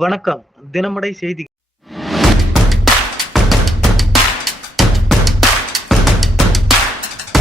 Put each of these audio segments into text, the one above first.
வணக்கம். தினமடை செய்தி.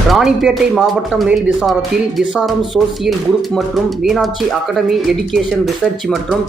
ராணிப்பேட்டை மாவட்டம் மேல் விசாரத்தில் விசாரம் சோசியல் குரூப் மற்றும் மீனாட்சி அகாடமி எஜுகேஷன் ரிசர்ச் மற்றும்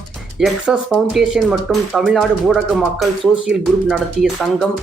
எக்ஸஸ் ஃபவுண்டேஷன் மற்றும் தமிழ்நாடு ஊடக மக்கள் சோசியல் குரூப் நடத்திய சங்கம்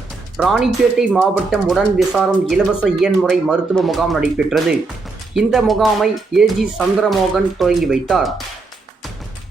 ராணிப்பேட்டை மாவட்டம் உடன் விசாரம் இலவச இயன்முறை மருத்துவ முகாம் நடைபெற்றது. இந்த முகாமை ஏஜி சந்திரமோகன் தொடங்கி வைத்தார்.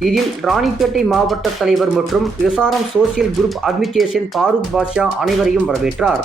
இதில் ராணிப்பேட்டை மாவட்ட தலைவர் மற்றும் SRM social group administration Farook Basha அனைவரையும் வரவேற்றார்.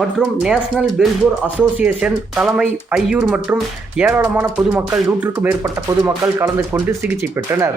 மற்றும் நேஷனல் பெல்போர் அசோசியேஷன் தலைமை ஐயூர் மற்றும் ஏராளமான பொதுமக்கள் நூற்றுக்கும் மேற்பட்ட பொதுமக்கள் கலந்து கொண்டு சிகிச்சை பெற்றனர்.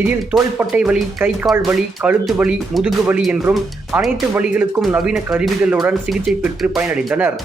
இதில் தோள்பட்டை வலி கை கால் வலி கழுத்து வலி முதுகு வலி என்றும் அனைத்து வழிகளுக்கும் நவீன கருவிகளுடன் சிகிச்சை பெற்று பயனடைந்தனர்.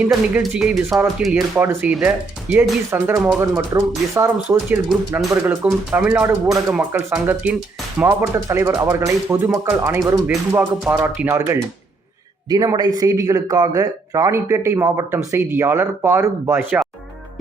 இந்த நிகழ்ச்சியை விசாரத்தில் ஏற்பாடு செய்த ஏஜி சந்திரமோகன் மற்றும் விசாரம் சோசியல் குரூப் நண்பர்களுக்கும் தமிழ்நாடு ஊடக மக்கள் சங்கத்தின் மாவட்ட தலைவர் அவர்களை பொதுமக்கள் அனைவரும் வெகுவாக பாராட்டினார்கள். தினமடை செய்திகளுக்காக ராணிப்பேட்டை மாவட்டம் செய்தியாளர் பாரூக் பாஷா.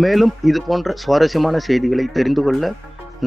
மேலும் இது போன்ற சுவாரஸ்யமான செய்திகளை தெரிந்து கொள்ள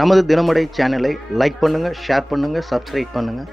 நமது தினமடை சேனலை லைக் பண்ணுங்க ஷேர் பண்ணுங்க சப்ஸ்கிரைப் பண்ணுங்க.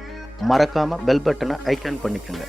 மறக்காம பெல் பட்டனை ஐக்கான் பண்ணிக்கோங்க.